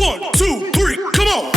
One, two, three, come on.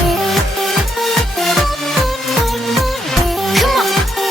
Come on,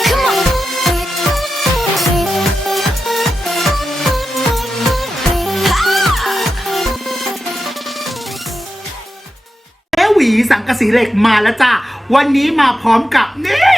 come on. Ah! แม่หวีสังกะสีเหล็กมาแล้วจ้าวันนี้มาพร้อมกับนี่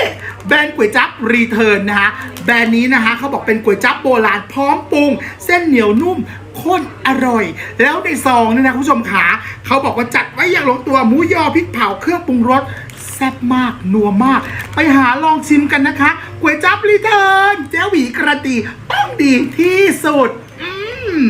แบรนด์ก๋วยจั๊บรีเทิร์นนะคะแบรนด์นี้นะคะเขาบอกเป็นก๋วยจั๊บโบราณพร้อมปรุง เส้นเหนียวนุ่ม ข้นอร่อย แล้วในซองเนี่ยนะคุณผู้ชมขาเขาบอกว่าจัดไว้อย่างลงตัวหมูยอพริกเผาเครื่องปรุงรสแซ่บมาก นัวมาก ไปหาลองชิมกันนะคะก๋วยจั๊บรีเทิร์นเจ๊หวีกระตีต้องดีที่สุด อืม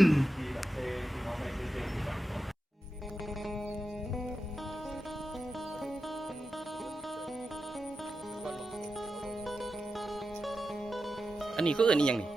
อันนี้ก็เอินอีหยังนี่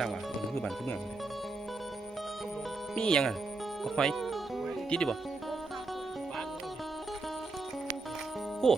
สร้างว่าเอินคือบ้านคือเมืองมีอีหยังอะบ่ค่อยติดดิบ่โอ้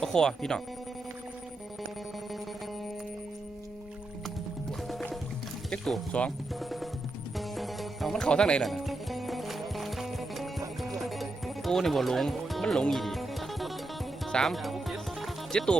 ปลาคอพี่น้องเจ็ดตัวสองเอามันเข้าทางไหนล่ะโอ้นี่บ่หลงมันหลงอีดีสามเจ็ดตัว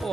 โอ้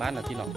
บ้านนะพี่น้อง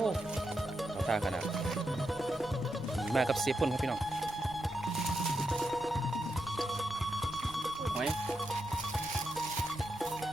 เอาตาขนาด มากับเซฟพ่นครับพี่น้องหอย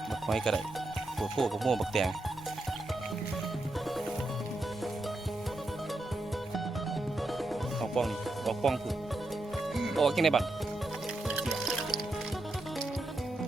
บักหอยก็ได้ตัวโพบักโม่บักแตงออกป้องนี่ออกป้องผูกออกยังไงบัตร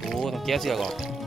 โอ้ต้องแก้เสือก่ออ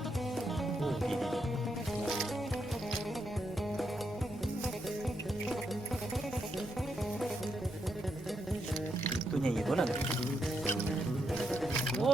อ้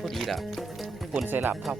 พอดีละปนใส่หลับเท่า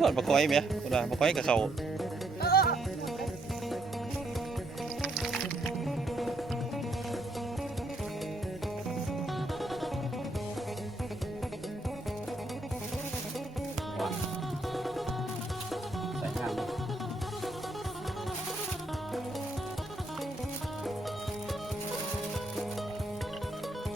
หอดปลาก้อยไหมคนละปลาก้อยกับเขา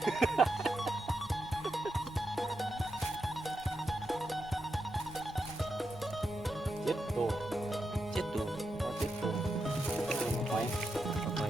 ะเจ็ดตัวเจ็ดตัวเอาเจ็ดตัวเอาไว้เอาไป